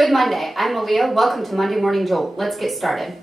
Good Monday. I'm Maleah. Welcome to Monday Morning Jolt. Let's get started.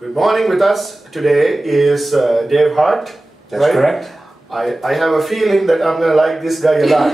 Good morning. With us today is uh, Dave Hart. That's right? correct. I, I have a feeling that I'm gonna like this guy a lot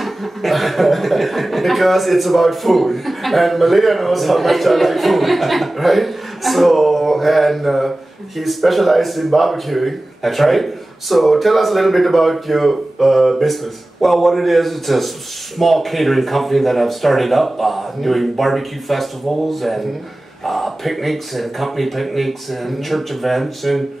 because it's about food, and Maleah knows how much I like food, right? So and uh, he's specialized in barbecuing. That's right. So tell us a little bit about your uh, business. Well, what it is, it's a small catering company that I've started up, uh, doing barbecue festivals and uh, picnics and company picnics and church events, and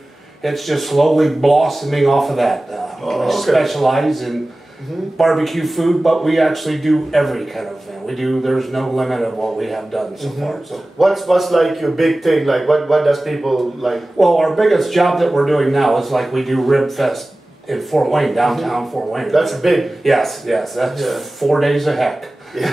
it's just slowly blossoming off of that. Uh, Oh, I specialize in mm-hmm. barbecue food, but we actually do every kind of event. We do. There's no limit of what we have done so mm-hmm. far. So. What's what's like your big thing? Like what what does people like? Well, our biggest job that we're doing now is like we do Rib Fest in Fort Wayne, mm-hmm. downtown Fort Wayne. That's a big. Yes, yes, that's Yeah. four days a heck. it,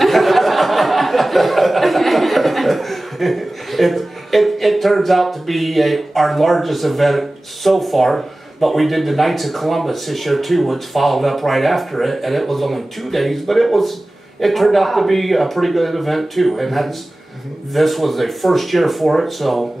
it, it turns out to be a, our largest event so far, but we did the Knights of Columbus this year too, which followed up right after it, and it was only two days, but it was, it turned out to be a pretty good event too, and that's, this was the first year for it, so.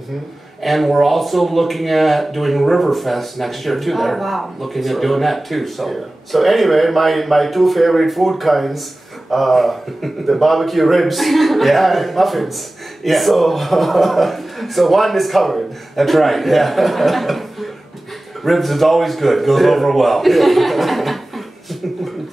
And we're also looking at doing Riverfest next year too, Oh, they're wow. looking So- at doing that too, so. Yeah. So anyway, my, my two favorite food kinds, uh, the barbecue ribs and muffins. Yeah. So, so one is covered. That's right, yeah. Ribs is always good, goes over well.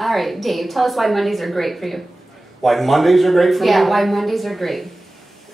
All right, Dave, tell us why Mondays are great for you. Why Mondays are great for me? Yeah, why Mondays are great.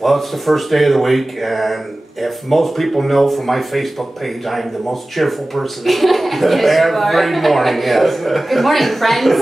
Well, it's the first day of the week, and if most people know from my Facebook page, I am the most cheerful person in the world. Yes. Every morning, yes. Good morning, friends.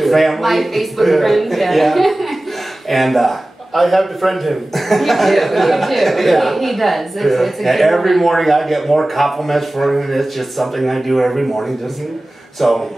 Family. My Facebook friends, yeah. Yeah. And uh, I have to friend him. You do, you do. Yeah. He, he does. It's, Yeah. it's a and good every morning. morning I get more compliments for him. and it's just something I do every morning. Just mm-hmm. so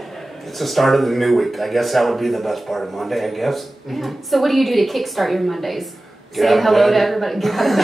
it's the start of the new week. I guess that would be the best part of Monday. I guess. Yeah. So what do you do to kickstart your Mondays? Get out Saying hello bed. to everybody. Get out of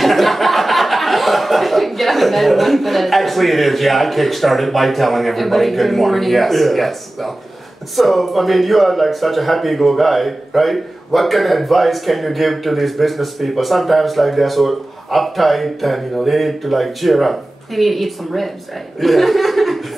bed. Get out of bed one foot at a time. Actually, it is. Yeah, I kickstarted by telling everybody, Everybody good good morning. morning. Yes, Yeah. yes. So, So, I mean, you are like such a happy-go guy, right? What kind of advice can you give to these business people? Sometimes like they're so uptight and, you know, they need to like cheer up. They need to eat some ribs, right? Yeah,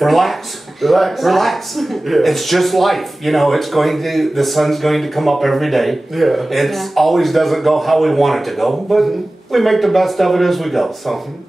relax, relax. relax. Yeah, It's just life. You know, it's going to. The sun's going to come up every day. yeah. It Yeah. always doesn't go how we want it to go, but mm-hmm. we make the best of it as we go. So mm-hmm.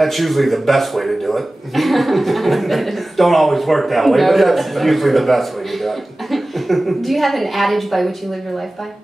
That's usually the best way to do it. Don't always work that way, but that's usually the best way to do it. Do you have an adage by which you live your life by?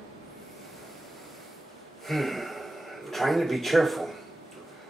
Hmm. Trying to be cheerful.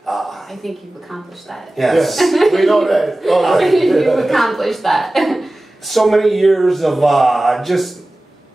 Uh, I think you've accomplished that. yes. Yes, we know that. All right. you've accomplished that. so many years of uh, just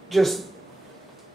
just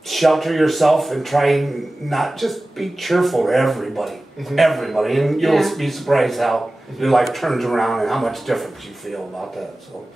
shelter yourself and trying not just be cheerful to everybody mm-hmm. everybody and you'll Yeah. be surprised how mm-hmm. your life turns around and how much difference you feel about that so,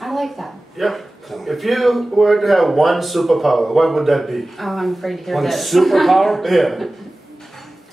I like that. Yeah. so. If you were to have one superpower, what would that be? Oh, I'm afraid to hear one this. superpower Yeah.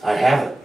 i have it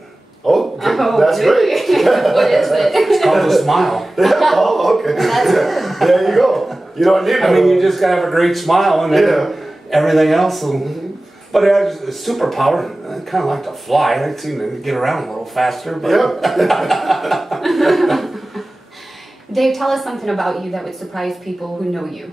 Oh, okay. Oh, that's really? great. what is it? it's called a smile oh, okay. That's good. There you go. You don't need i mean no- you just gotta have a great smile and then Yeah. Everything else will but as a superpower i kind of like to fly i seem to get around a little faster but Yeah. Dave, tell us something about you that would surprise people who know you.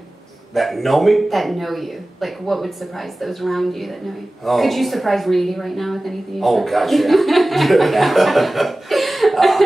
that know me That know you. Like, what would surprise those around you that know you? Oh. Could you surprise Reedy right now with anything you Oh said? gosh, yeah. Uh,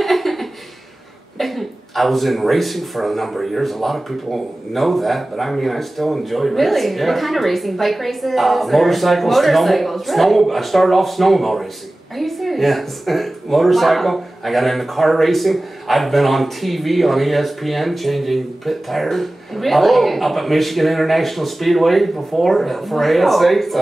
I was in racing for a number of years. A lot of people know that, but I mean, I still enjoy racing. Really? Yeah. What kind of racing? Bike races? uh, motorcycles, Motorcycles, snow, really? snow, I started off snowmobile racing. Are you serious? Yes, motorcycle. I got into car racing. I've been on TV on ESPN changing pit tires. Really? Up, up at Michigan International Speedway before uh, for Wow. ASA. So,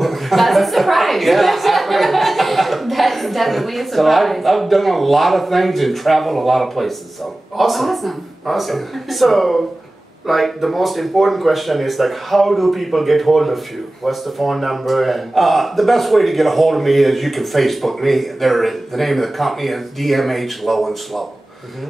Oh. That's a surprise. yeah. That's definitely a surprise. so I've, surprise. I've done a lot of things and traveled a lot of places. So. Awesome. Awesome. Awesome. So, like, the most important question is like, how do people get hold of you? What's the phone number and? Uh, the best way to get a hold of me is you can Facebook me. There, the name of the company is DMH Low and Slow.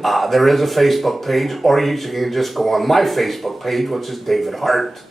Uh, there is a Facebook page, or you can just go on my Facebook page, which is David Hart,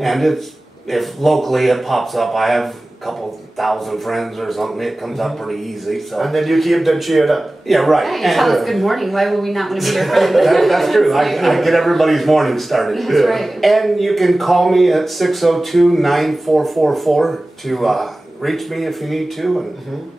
and it's if locally it pops up. I have couple thousand friends or something, it comes up pretty easy, so. And then you keep them cheered up. Yeah, right. Yeah, you tell And- us good morning. Why would we not want to be your friend? That- That's true, I, I get everybody's morning started. That's right. And you can call me at 602-9444 to, uh, reach me if you need to, and,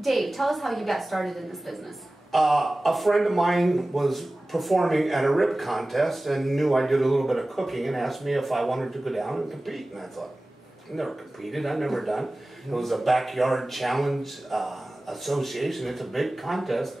Dave, tell us how you got started in this business. uh, a friend of mine was performing at a rib contest and knew I did a little bit of cooking and asked me if I wanted to go down and compete, and I thought, I never competed, I've never done. It was a backyard challenge, uh, association, it's a big contest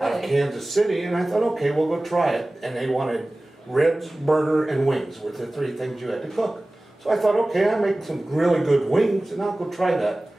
out of Really? Kansas City, and I thought, okay, we'll go try it, and they wanted ribs, burger, and wings were the three things you had to cook. So I thought, okay, I make some really good wings, and I'll go try that.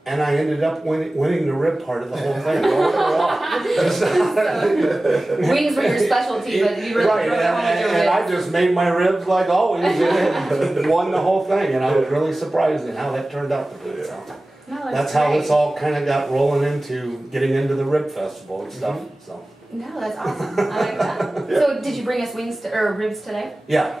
And I ended up winning, winning the rib part of the whole thing. Wings were your specialty, but you really Right, drove and, it your and I just made my ribs like always, and won the whole thing, and I was really surprised at how that turned out to be, so. No, That's how great. this all kinda got rolling into getting into the rib festival and stuff, mm-hmm. so, No, that's awesome. I like that. So, did you bring us wings to, or ribs today? yeah,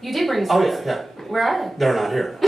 You did bring us. oh wings. yeah, yeah, Where are they? They're not here.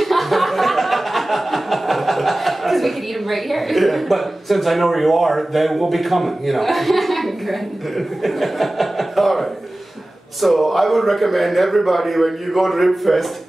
Because we could eat them right here. But since I know where you are, they will be coming, you know. Good. All right. So I would recommend everybody when you go to Rib Fest,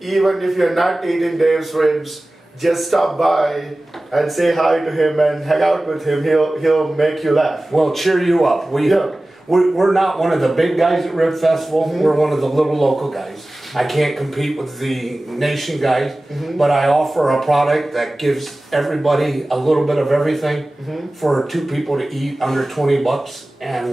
even if you're not eating Dave's ribs, just stop by and say hi to him and hang out with him. He'll he'll make you laugh. We'll cheer you up. We, Yeah. we're, we're not one of the big guys at Rib Festival, mm-hmm. we're one of the little local guys. I can't compete with the nation guys, mm-hmm. but I offer a product that gives everybody a little bit of everything mm-hmm. for two people to eat under twenty bucks. And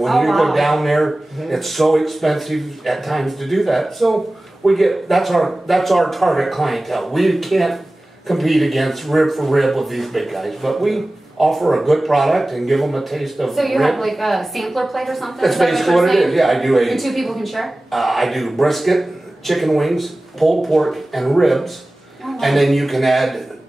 when Oh, you go down there, it's so expensive at times to do that. So we get, that's our, that's our target clientele. We can't compete against rib for rib with these big guys, but we offer a good product and give them a taste of So you rib. have like a sampler plate or something? That's basically what it is, yeah, I do And a, two people can share? uh, I do brisket, chicken wings, pulled pork, and ribs. Oh, wow. And then you can add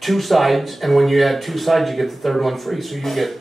two sides, and when you add two sides, you get the third one free, so you get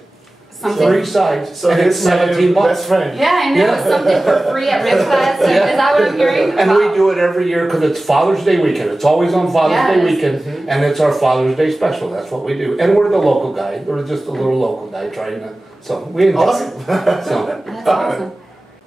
Something. three sides, So and it's he's my seventeen best bucks. friend. Yeah, I know, Yeah. something for free at Rib Fest, is Yeah. that what I'm hearing? And we do it every year, cause it's Father's Day weekend, it's always on Father's Day Yes. weekend, mm-hmm. and it's our Father's Day special, that's what we do. And we're the local guy, we're just a little local guy trying to, so, we enjoy Awesome. it. So, That's awesome.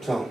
so,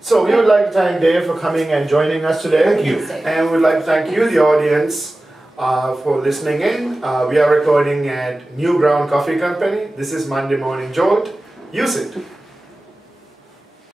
So we would like to thank Dave for coming and joining us today. Thank you. And we'd like to thank you, the audience, uh, for listening in. Uh, we are recording at New Ground Coffee Company. This is Monday Morning Jolt. Use it.